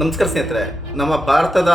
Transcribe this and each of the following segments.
ನಮಸ್ಕಾರ ಸ್ನೇಹಿತರೆ, ನಮ್ಮ ಭಾರತದ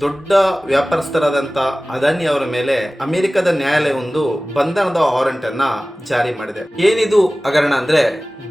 ದೊಡ್ಡ ವ್ಯಾಪಾರಸ್ಥರಾದಂಥ ಅದಾನಿ ಅವರ ಮೇಲೆ ಅಮೆರಿಕದ ನ್ಯಾಯಾಲಯ ಒಂದು ಬಂಧನದ ವಾರೆಂಟ್ ಅನ್ನ ಜಾರಿ ಮಾಡಿದೆ. ಏನಿದು ಹಗರಣ ಅಂದ್ರೆ,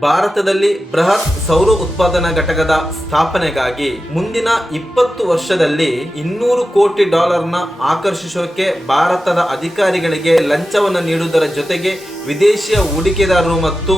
ಭಾರತದಲ್ಲಿ ಬೃಹತ್ ಸೌರ ಉತ್ಪಾದನಾ ಘಟಕದ ಸ್ಥಾಪನೆಗಾಗಿ ಮುಂದಿನ ಇಪ್ಪತ್ತು ವರ್ಷದಲ್ಲಿ ಇನ್ನೂರು ಕೋಟಿ ಡಾಲರ್ನ ಆಕರ್ಷಿಸೋಕೆ ಭಾರತದ ಅಧಿಕಾರಿಗಳಿಗೆ ಲಂಚವನ್ನು ನೀಡುವುದರ ಜೊತೆಗೆ ವಿದೇಶಿಯ ಹೂಡಿಕೆದಾರರು ಮತ್ತು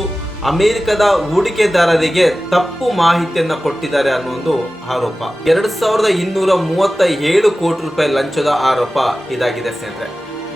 ಅಮೆರಿಕದ ಹೂಡಿಕೆದಾರರಿಗೆ ತಪ್ಪು ಮಾಹಿತಿಯನ್ನ ಕೊಟ್ಟಿದ್ದಾರೆ ಅನ್ನೋ ಒಂದು ಆರೋಪ. ಎರಡ್ ಸಾವಿರದ ಇನ್ನೂರ ಮೂವತ್ತ ಏಳು ಕೋಟಿ ರೂಪಾಯಿ ಲಂಚದ ಆರೋಪ ಇದಾಗಿದೆ ಸ್ನೇಹಿತರೆ.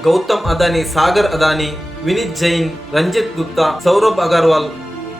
ಗೌತಮ್ ಅದಾನಿ, ಸಾಗರ್ ಅದಾನಿ, ವಿನೀತ್ ಜೈನ್, ರಂಜಿತ್ ಗುಪ್ತಾ, ಸೌರಭ್ ಅಗರ್ವಾಲ್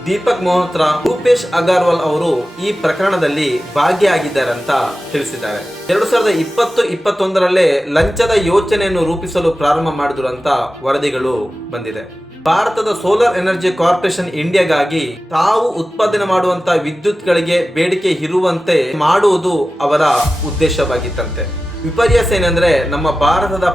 ದೀಪಕ್ ಮೋಹತ್ರಾ ರೂಪೇಶ್ ಅಗರ್ವಾಲ್ ಅವರು ಈ ಪ್ರಕರಣದಲ್ಲಿ ಭಾಗಿಯಾಗಿದ್ದಾರೆ ಅಂತ ತಿಳಿಸಿದ್ದಾರೆ. ಎರಡು ಸಾವಿರದ ಇಪ್ಪತ್ತು, ಇಪ್ಪತ್ತೊಂದರಲ್ಲೇ ಲಂಚದ ಯೋಚನೆಯನ್ನು ರೂಪಿಸಲು ಪ್ರಾರಂಭ ಮಾಡಿದ್ರು ಅಂತ ವರದಿಗಳು ಬಂದಿದೆ. ಭಾರತದ ಸೋಲಾರ್ ಎನರ್ಜಿ ಕಾರ್ಪೊರೇಷನ್ ಇಂಡಿಯಾಗಾಗಿ ತಾವು ಉತ್ಪಾದನೆ ಮಾಡುವಂತ ವಿದ್ಯುತ್ಗಳಿಗೆ ಬೇಡಿಕೆ ಇರುವಂತೆ ಮಾಡುವುದು ಅವರ ಉದ್ದೇಶವಾಗಿತ್ತಂತೆ. ವಿಪರ್ಯಾಸ ಏನಂದ್ರೆ ನಮ್ಮ ಭಾರತದ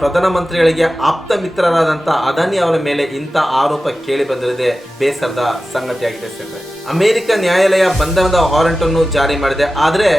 ಪ್ರಧಾನಮಂತ್ರಿಗಳಿಗೆ ಆಪ್ತ ಮಿತ್ರರಾದಂತ ಅದಾನಿ ಅವರ ಮೇಲೆ ಇಂಥ ಆರೋಪ ಕೇಳಿ ಬಂದಿರದೆ ಬೇಸರದ ಸಂಗತಿಯಾಗಿದೆ ಸ್ನೇಹಿತರೆ ಅಮೆರಿಕ ನ್ಯಾಯಾಲಯ ಬಂಧನದ ವಾರಂಟ್ ಅನ್ನು ಜಾರಿ ಮಾಡಿದೆ. ಆದ್ರೆ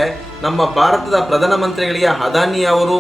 ನಮ್ಮ ಭಾರತದ ಪ್ರಧಾನಮಂತ್ರಿಗಳಿಗೆ ಅದಾನಿ ಅವರು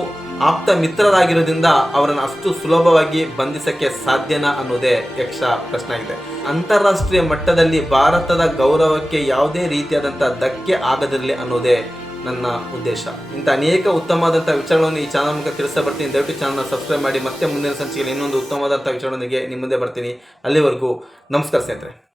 ಆಪ್ತ ಮಿತ್ರರಾಗಿರೋದ್ರಿಂದ ಅವರನ್ನು ಅಷ್ಟು ಸುಲಭವಾಗಿ ಬಂಧಿಸಕ್ಕೆ ಸಾಧ್ಯನಾ ಅನ್ನೋದೇ ಯಕ್ಷ ಪ್ರಶ್ನೆ ಆಗಿದೆ. ಅಂತಾರಾಷ್ಟ್ರೀಯ ಮಟ್ಟದಲ್ಲಿ ಭಾರತದ ಗೌರವಕ್ಕೆ ಯಾವುದೇ ರೀತಿಯಾದಂಥ ಧಕ್ಕೆ ಆಗದಿರಲಿ ಅನ್ನೋದೇ ನನ್ನ ಉದ್ದೇಶ. ಇಂಥ ಅನೇಕ ಉತ್ತಮವಾದಂಥ ವಿಚಾರಗಳನ್ನು ಈ ಚಾನಲ್ ಮೂಲಕ ತಿಳಿಸ್ತಾ ಬರ್ತೀನಿ. ದಯವಿಟ್ಟು ಚಾನಲ್ನ ಸಬ್ಸ್ಕ್ರೈಬ್ ಮಾಡಿ ಮತ್ತೆ ಮುಂದಿನ ಸಂಚಿಕೆಯಲ್ಲಿ ಇನ್ನೊಂದು ಉತ್ತಮವಾದಂಥ ವಿಚಾರದೊಂದಿಗೆ ನಿಮ್ಮ ಮುಂದೆ ಬರ್ತೀನಿ. ಅಲ್ಲಿವರೆಗೂ ನಮಸ್ಕಾರ ಸ್ನೇಹಿತರೆ.